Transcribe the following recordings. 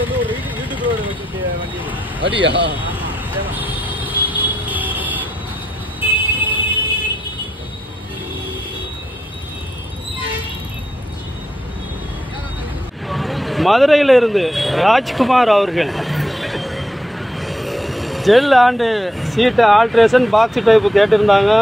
வந்து ஒரு யூடியூப்ல ஒரு வண்டி அப்படியா? மதுரையில் இருந்து ராஜ்குமார் அவர்கள். ஜெல் ஆண்டு சீட்டு ஆல்ட்ரேஷன் பாக்ஸ் டைப்பு கேட்டிருந்தாங்க.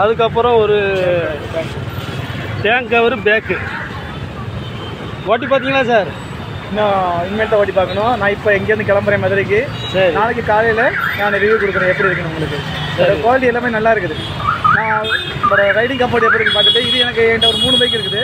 அதுக்கப்புறம் ஒரு டேங்க் கவர் பேக்கு ஓட்டி பார்த்தீங்களா சார் இன்னும் இனிமேல் தான் ஓட்டி பார்க்கணும். நான் இப்போ எங்கேருந்து கிளம்புறேன் மதுரைக்கு. நாளைக்கு காலையில் நான் ரிவ்யூ கொடுக்குறேன். எப்படி இருக்குன்னு உங்களுக்கு. குவாலிட்டி எல்லாமே நல்லா இருக்குது. நான் ரைடிங் கம்ஃபர்ட் எப்படி இருக்குன்னு பார்த்துட்டு இது எனக்கு என்கிட்ட ஒரு மூணு பைக் இருக்குது.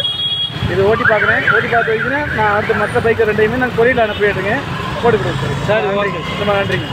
இது ஓட்டி பார்க்குறேன். ஓட்டி பார்த்து வச்சுன்னா நான் அடுத்த மற்ற பைக் ரெண்டையுமே நான் கொரியரில் அனுப்பிடுறேங்க போட்டு கொடுக்குறேன். சரி, ஓகே. ரொம்ப நன்றிங்க.